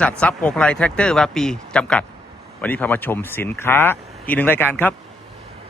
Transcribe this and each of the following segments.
ษัทซับโปรไพรแท็กเตอร์วาปีจำกัด วันนี้พามาชมสินค้าอีกหนึ่งรายการครับ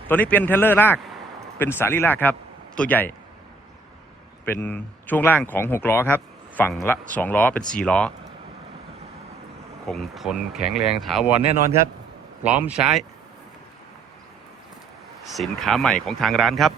ตัวนี้เป็นเทรลเลอร์ลากเป็นสาลีลากครับ ตัวใหญ่ เป็นช่วงล่างของ 6 ล้อครับ ฝั่งละ 2 ล้อเป็น 4 ล้อ คงทนแข็งแรงถาวรแน่นอนครับ พร้อมใช้ สินค้าใหม่ของทางร้านครับ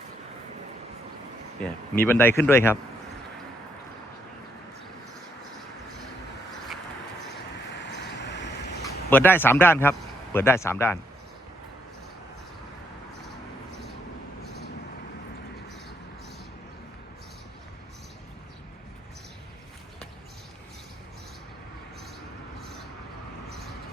เนี่ยมีบันไดขึ้นด้วยครับ เปิดได้3ด้านครับ เปิดได้3ด้าน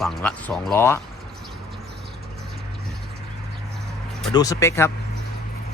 ฝั่งละ2ล้อ มาดูสเปคครับ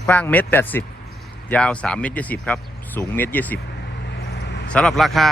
กว้างเมตรแปดสิบยาว3เมตรยี่สิบครับ สูงเมตรยี่สิบสำหรับราคา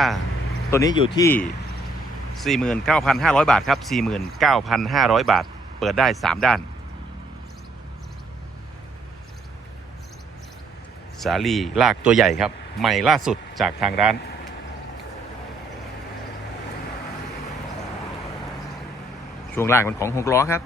ตัวนี้อยู่ที่ 49,500 บาทครับ 49,500 บาท เปิดได้ 3 ด้าน สาลีลากตัวใหญ่ครับ ใหม่ล่าสุดจากทางร้าน ช่วงล่างมันของหกล้อครับ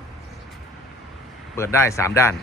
เปิดได้ 3 ด้าน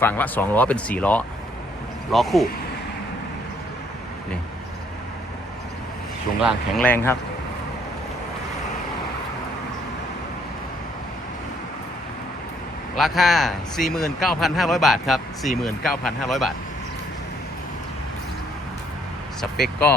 ฝั่งละ 2 ล้อเป็น 4 ล้อ ล้อคู่ นี่ ช่วงล่างแข็งแรงครับ ราคา 49,500 บาทครับ 49,500 บาท สเปคก็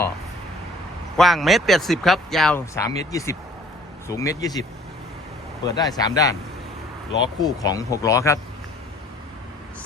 กว้างเมตรแปดสิบครับ ยาว3เมตรยี่สิบสูงเมตรยี่สิบเปิดได้3ด้าน ล้อคู่ของ6ล้อครับ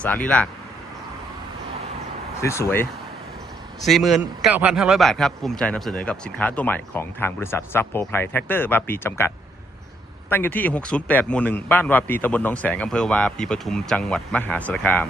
สาลีลากสวยๆ 49,500 บาทครับ ภูมิใจนำเสนอกับสินค้าตัวใหม่ของทางบริษัทซับโพไพรแท็กเตอร์วาปีจำกัด ตั้งอยู่ที่ 608 หมู่ 1 บ้านวาปีตำบลหนองแสงอำเภอวาปีปทุมจังหวัดมหาสารคาม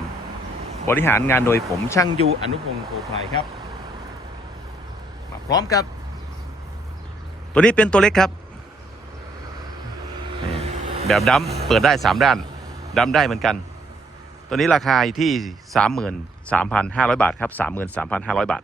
บริหารงานโดยผมช่างยูอนุพงศ์โพไพรครับ มาพร้อมกับ ตัวนี้เป็นตัวเล็กครับ แบบดำเปิดได้ 3 ด้านดำได้เหมือนกัน ตัวนี้ราคาที่ 33,500 บาท ครับ 33,500 บาท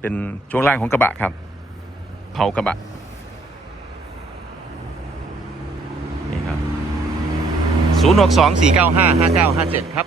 เป็นช่วงล่างของกระบะครับ เผากระบะ นี่ครับ 0624955957 ครับ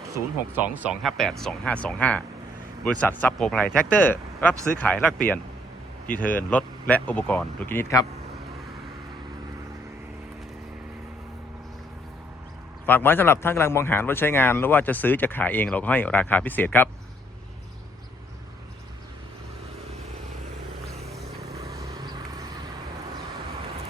0622582525 บริษัทซับโปรไพรแท็กเตอร์ รับซื้อขายแลกเปลี่ยน ที่เทินรถและอุปกรณ์ทุกชนิดครับ ฝากไว้สำหรับท่านกำลังมองหารถใช้งานหรือว่าจะซื้อจะขายเองเราก็ให้ราคาพิเศษครับ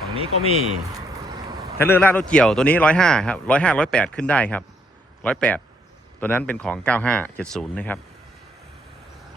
ฝั่งนี้ก็มีเทเลอร์ลาดรถเกี่ยวตัวนี้ร้อยห้าครับร้อยห้าร้อยแปดขึ้นได้ครับร้อยแปดตัวนั้นเป็นของเก้าห้าเจ็ดศูนย์นะครับ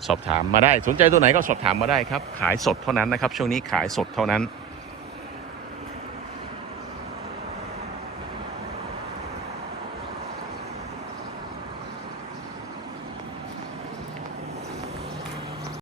สอบถามมาได้สนใจตัวไหนก็สอบถามมาได้ครับ ขายสดเท่านั้นนะครับ ช่วงนี้ขายสดเท่านั้น